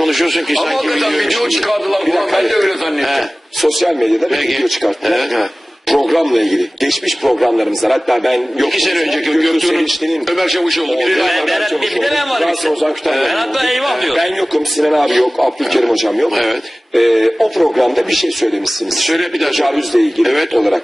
konuşuyorsun ki sanki hakikaten video gibi. çıkardılar Bir dakika, Ben de öyle zannettim. He. Sosyal medyada bir Peki. video çıkarttılar. Evet, evet. Programla ilgili. Geçmiş programlarımızdan hatta ben yok. İki sene önceki Göktuğ Göktuğ'un Ömer Çavuşoğlu gibi. Oldu. Ben- bir de ben varım. Ozan Kütahyalı. Ben hatta eyvah diyorum. Ben yokum, Sinan abi yok, Abdülkerim hocam yok. Evet. Ee, o programda bir şey söylemişsiniz. Söyle, bir daha. Tecavüzle ilgili Evet. olarak.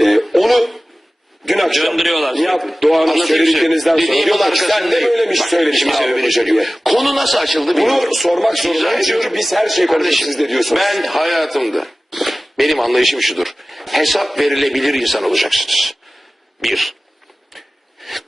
Ee, onu dün akşam. Nihat Anlatayım söylediklerinizden sonra diyorlar ki sen de böylemiş Bak, söylemiş şimdi Mahmut sebebini Hoca diye. Konu nasıl açıldı bilmiyorum. Bunu sormak zorundayım çünkü biz her şeyi konuşuyoruz siz de diyorsunuz. Ben hayatımda benim anlayışım şudur. Hesap verilebilir insan olacaksınız. Bir.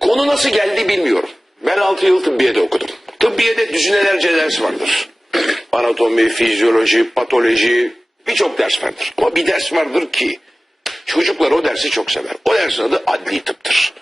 Konu nasıl geldi bilmiyorum. Ben 6 yıl tıbbiyede okudum. Tıbbiyede düzinelerce ders vardır. Anatomi, fizyoloji, patoloji birçok ders vardır. Ama bir ders vardır ki çocuklar o dersi çok sever. O dersin adı adli tıptır.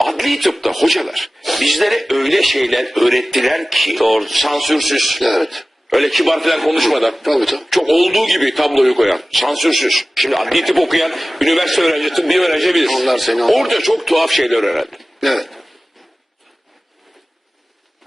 Adli tıpta hocalar bizlere öyle şeyler öğrettiler ki Doğru. sansürsüz. Evet. Öyle kibar falan konuşmadan. Tabii, tabii. Çok olduğu gibi tabloyu koyan. Sansürsüz. Şimdi adli tıp okuyan üniversite öğrenci, tıbbi öğrenci bilir. Onlar seni anlar. Orada çok tuhaf şeyler öğrendim. Evet.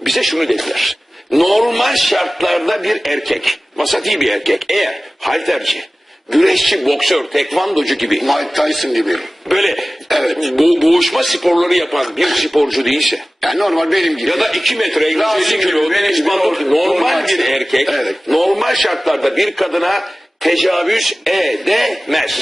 Bize şunu dediler. Normal şartlarda bir erkek, vasati bir erkek eğer halterci, güreşçi, boksör, tekvandocu gibi Mike Tyson gibi. böyle Evet. bo- boğuşma sporları yapan bir sporcu değilse Yani normal benim gibi. ya da 2 metre Rasim 150 kilo benim gibi normal, normal- bir erkek Evet. normal şartlarda bir kadına tecavüz edemez.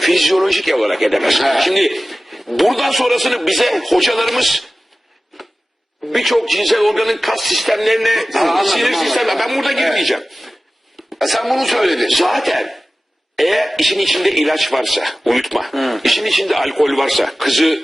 Fizyolojik olarak edemez. He. Şimdi buradan sonrasını bize hocalarımız birçok cinsel organın kas sistemlerine, sinir sistemlerine ben burada girmeyeceğim. E sen bunu söyledin. Zaten eğer işin içinde ilaç varsa uyutma, işin içinde alkol varsa kızı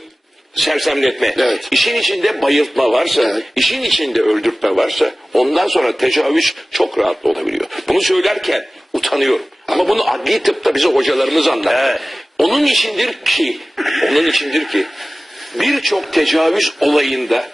sersemletme, Evet. işin içinde bayıltma varsa, Evet. işin içinde öldürtme varsa ondan sonra tecavüz çok rahat olabiliyor. Bunu söylerken utanıyorum. Ama bunu adli tıpta bize hocalarımız anlattı. Evet. Onun içindir ki, onun içindir ki birçok tecavüz olayında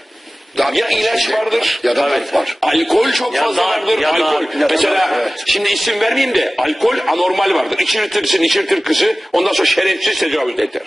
ya ilaç vardır Ya da darp var. Alkol çok Ya fazla da- vardır. ya da- alkol. ya da- Mesela evet. şimdi isim vermeyeyim de alkol anormal vardır. İçirtirsin içirtir kızı ondan sonra şerefsiz tecavüz eder.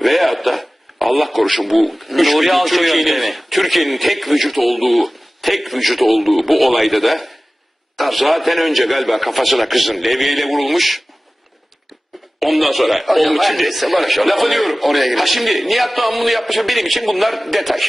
Veyahut da Allah korusun bu Türkiye'nin. Türkiye'nin tek vücut olduğu tek vücut olduğu bu olayda da zaten önce galiba kafasına kızın levyeyle vurulmuş. Ondan sonra Hocam, onun için barışalım. lafı Oraya- diyorum. oraya girelim. Ha şimdi Nihat Doğan bunu yapmış benim için bunlar detay.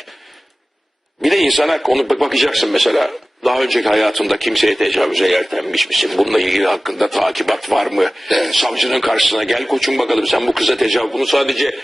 Bir de insana onu bak- bakacaksın mesela daha önceki hayatında kimseye tecavüze yeltenmiş misin? Bununla ilgili hakkında takibat var mı? Savcının karşısına gel koçum bakalım sen bu kıza tecavüz. Bunu sadece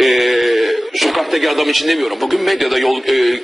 eee sokaktaki adam için demiyorum. Bugün medyada yol eee,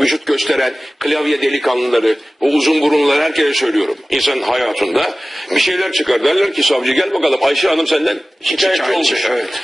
vücut gösteren klavye delikanlıları, o uzun burunluları herkese söylüyorum. İnsanın hayatında bir şeyler çıkar. Derler ki savcı gel bakalım Ayşe Hanım senden şikayetçi Şikayetçi, olmuş. evet.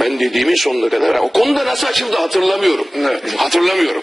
Ben dediğimin sonuna kadar. O konuda nasıl açıldı hatırlamıyorum. Evet. Hatırlamıyorum.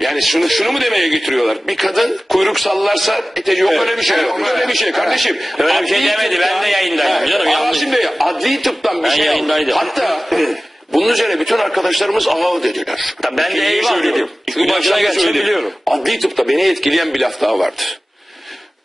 Yani şunu şunu mu demeye getiriyorlar? Bir kadın kuyruk sallarsa eteci yok öyle bir şey yok. Öyle bir şey kardeşim. Öyle bir şey Adli demedi, tıptan- ben de yayındaydım canım, yanlış. Bey adli tıptan bir Ben şey yayındaydım. Hatta bunun üzerine bütün arkadaşlarımız aha dediler. Tabii ben de İkinciyi eyvah söylüyorum. dedim. Çünkü Bir başına lafı geleceğini söyleyeyim. biliyorum. Adli tıpta beni etkileyen bir laf daha vardı.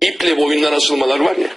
İple boyundan asılmalar var ya.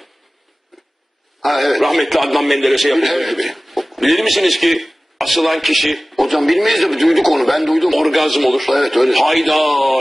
Ha evet. Rahmetli Adnan Menderes'e yapıldığı gibi. Bilir misiniz ki asılan kişi Hocam bilmeyiz de duyduk onu. Ben duydum. orgazm olur. Evet, öyle. Hayda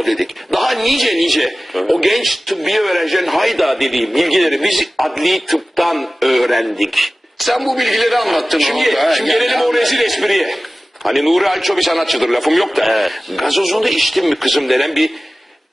dedik. Daha nice nice o genç tıbbiye öğrencilerin hayda dediği bilgileri biz adli tıptan öğrendik. Sen bu bilgileri anlattın. Şimdi, orada, ha. şimdi Yani- gelelim o rezil espriye. Hani Nuri Alço bir sanatçıdır lafım yok da. Evet. Gazozunu içtin mi kızım denen bir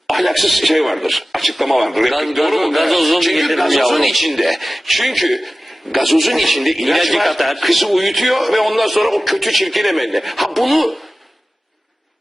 ahlaksız şey vardır. Açıklama vardır. Gaz- doğru mu? gazozunu Çünkü gazozun yavrum. içinde. Çünkü gazozun içinde ilaç İlacı var. katar. Kızı uyutuyor ve ondan sonra o kötü çirkin emeline. Ha bunu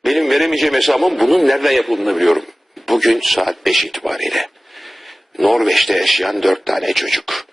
benim veremeyeceğim hesabım bunun nereden yapıldığını biliyorum. Bugün saat 5 itibariyle Norveç'te yaşayan dört tane çocuk.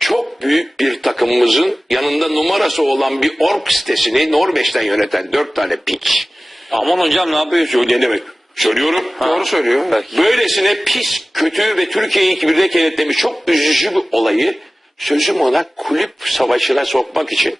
Çok büyük bir takımımızın yanında numarası olan bir ork sitesini Norveç'ten yöneten dört tane piç. Aman hocam ne yapıyorsun? Ne demek? Söylüyorum. Doğru söylüyor. Belki. Böylesine pis, kötü ve Türkiye'yi birbirine kenetlemiş çok üzücü bir olayı sözüm ona kulüp savaşına sokmak için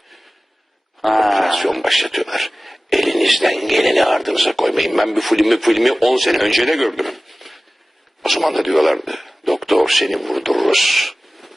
operasyon başlatıyorlar. Elinizden geleni ardınıza koymayın. Ben bu filmi filmi 10 sene önce de gördüm. O zaman da diyorlardı. Doktor seni vurdururuz.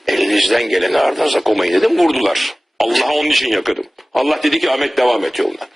Elinizden geleni ardınıza koymayın dedim. Vurdular. Allah'a onun için yakınım. Allah dedi ki Ahmet devam et yoluna.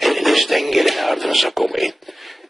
Elinizden geleni ardınıza koymayın.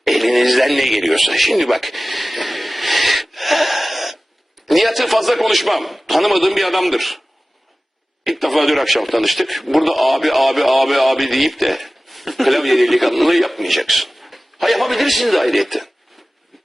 Elinizden ne geliyorsa. Şimdi bak hayatı fazla konuşmam. Tanımadığım bir adamdır. İlk defa dün akşam tanıştık. Burada abi abi abi abi deyip de klavye delikanlılığı yapmayacaksın. Ha yapabilirsin de ayrıyetten.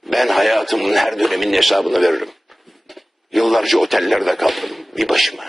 Ben hayatımın her döneminin hesabını veririm. Yıllarca otellerde kaldım bir başıma.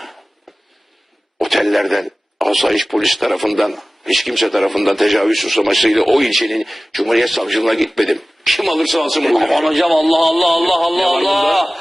Otellerden asayiş polis tarafından hiç kimse tarafından tecavüz suçlamasıyla o ilçenin Cumhuriyet Savcılığına gitmedim. Kim alırsa alsın bunu. Aman hocam Allah Allah Allah Allah? Allah.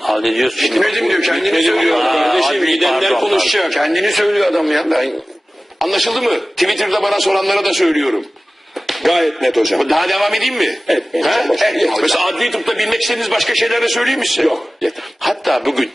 Hadi diyorsun. Gitmedim diyor kendini Gitmedim söylüyor. diyor. Kardeşim gidenler pardon, konuşacak. Kendini söylüyor adam ya. Ben Anlaşıldı mı? Twitter'da bana soranlara da söylüyorum. Gayet net hocam. Daha devam edeyim mi? Etmeyin Ha? hocam. Evet. Hocam. Mesela adli tıpta bilmek istediğiniz başka şeyler de söyleyeyim mi size? Yok. Hatta bugün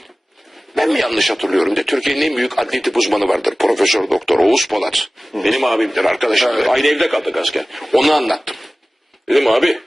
ben mi yanlış hatırlıyorum de Türkiye'nin en büyük adli tıp uzmanı vardır. Profesör Doktor Oğuz Polat. Benim abimdir arkadaşımdır. Aynı evde kaldık asker. Onu anlattım. Dedim abi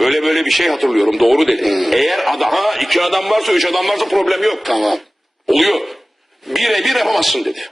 böyle böyle bir şey hatırlıyorum doğru dedi. Eğer adam, ha, iki adam varsa üç adam varsa problem yok. tamam. Oluyor. Birebir yapamazsın dedi.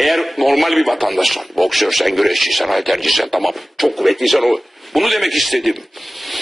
Eğer normal bir vatandaşsan, boksörsen, güreşçiysen, halterciysen tamam. Çok kuvvetliysen o. Bunu demek istedim.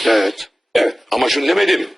Evet. Evet. Ama şunu demedim.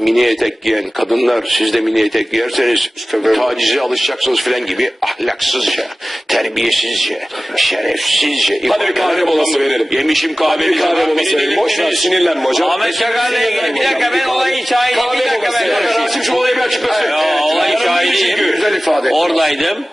Mini etek giyen kadınlar siz de mini etek giyerseniz tacize alışacaksınız filan gibi ahlaksızca, terbiyesizce, şerefsizce. Hadi bir kahve molası verelim. Yemişim kahve lan, molası verelim. Boş ver sinirlenme hocam. Ahmet Çakar'la ilgili bir dakika ben olayın şahidiyim. Kahve molası verelim. Rasim şu olayı bir açıklasın. Olayın şahidiyim. çünkü. Güzel ifade. Oradaydım.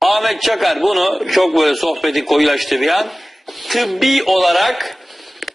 Ahmet Çakar bunu çok böyle sohbeti koyulaştı bir an. Tıbbi olarak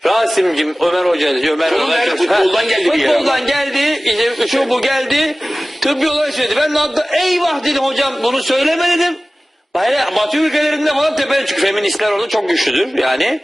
Rasim'cim Ömer Hoca Ömer Hoca- nerede? Futboldan geldi bir yere Futboldan geldi. işte şu bu geldi. Tıbbi olarak söyledi. Ben de hatta eyvah dedim hocam bunu söyleme dedim. Böyle Batı ülkelerinde falan tepeye çıkıyor. Feministler orada çok güçlüdür yani.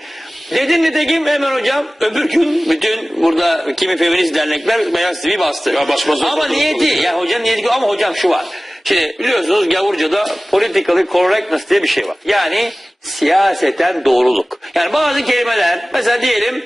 Dedim nitekim hemen hocam öbür gün bütün burada kimi feminist dernekler Beyaz TV bastı. Ya basmaz Ama niyeti ya hocam niyeti ama hocam şu var. Şimdi biliyorsunuz gavurcada politically correctness diye bir şey var. Yani siyaseten doğruluk. Yani bazı kelimeler mesela diyelim